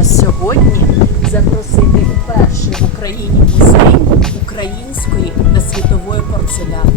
вас сьогодні запросити в перший в Україні музей української та світової порцеляни.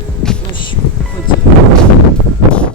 Ну що, ходімо.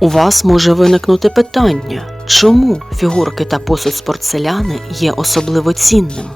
У вас може виникнути питання, чому фігурки та посуд з порцеляни є особливо цінним?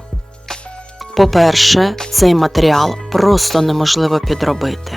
По-перше, цей матеріал просто неможливо підробити.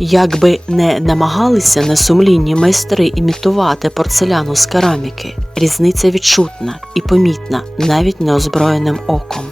Якби не намагалися несумлінні майстри імітувати порцеляну з кераміки, різниця відчутна і помітна навіть неозброєним оком.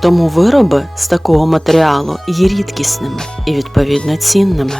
Тому вироби з такого матеріалу є рідкісними і відповідно цінними.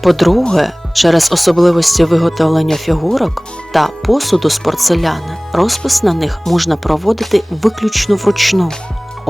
По-друге, через особливості виготовлення фігурок та посуду з порцеляни розпис на них можна проводити виключно вручну.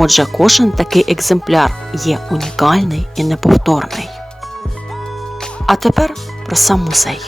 Отже, кожен такий екземпляр є унікальний і неповторний. А тепер про сам музей.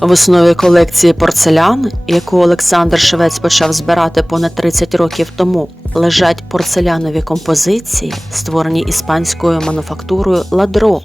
В основі колекції порцелян, яку Олександр Швець почав збирати понад 30 років тому, лежать порцелянові композиції, створені іспанською мануфактурою Ладро,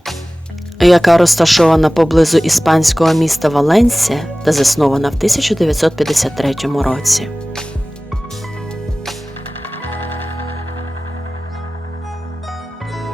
яка розташована поблизу іспанського міста Валенсія та заснована в 1953 році.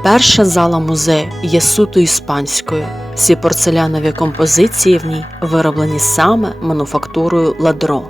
Перша зала музею є суто іспанською. Всі порцелянові композиції в ній вироблені саме мануфактурою Ладро.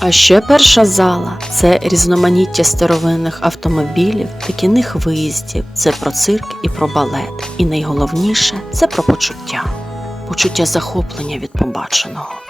А ще перша зала це різноманіття старовинних автомобілів та кінних виїздів. Це про цирк і про балет. І найголовніше це про почуття, почуття захоплення від побаченого.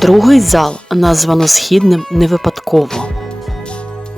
Другий зал названо східним не випадково.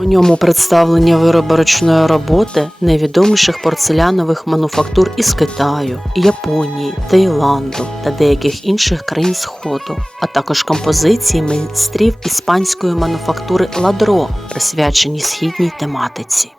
У ньому представлені вироби ручної роботи найвідоміших порцелянових мануфактур із Китаю, Японії, Таїланду та деяких інших країн Сходу, а також композиції майстрів іспанської мануфактури Ладро, присвячені східній тематиці.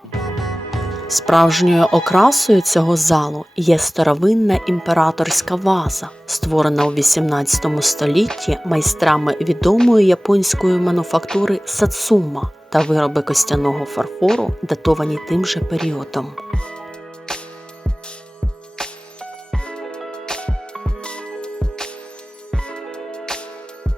Справжньою окрасою цього залу є старовинна імператорська ваза, створена у 18 столітті майстрами відомої японської мануфактури Сацума та вироби костяного фарфору, датовані тим же періодом.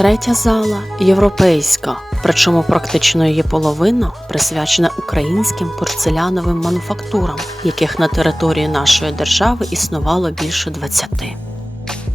Третя зала європейська, причому практично її половина присвячена українським порцеляновим мануфактурам, яких на території нашої держави існувало більше 20.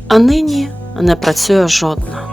А нині не працює жодна.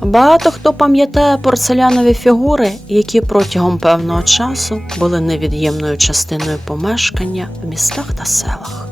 Багато хто пам'ятає порцелянові фігури, які протягом певного часу були невід'ємною частиною помешкання в містах та селах.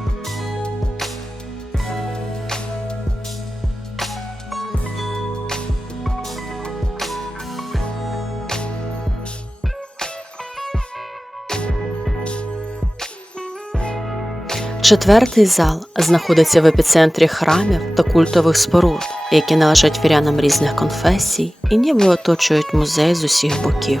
Четвертий зал знаходиться в епіцентрі храмів та культових споруд, які належать вірянам різних конфесій і ніби оточують музей з усіх боків.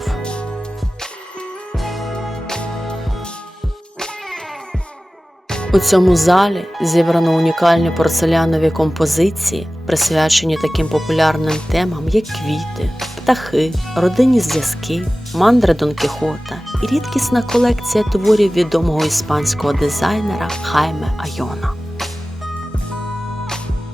У цьому залі зібрано унікальні порцелянові композиції, присвячені таким популярним темам, як квіти, птахи, родинні зв'язки, мандри Дон Кіхота і рідкісна колекція творів відомого іспанського дизайнера Хайме Айона.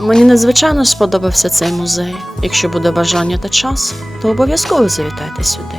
Мені надзвичайно сподобався цей музей. Якщо буде бажання та час, то обов'язково завітайте сюди.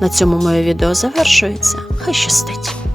На цьому моє відео завершується. Хай щастить!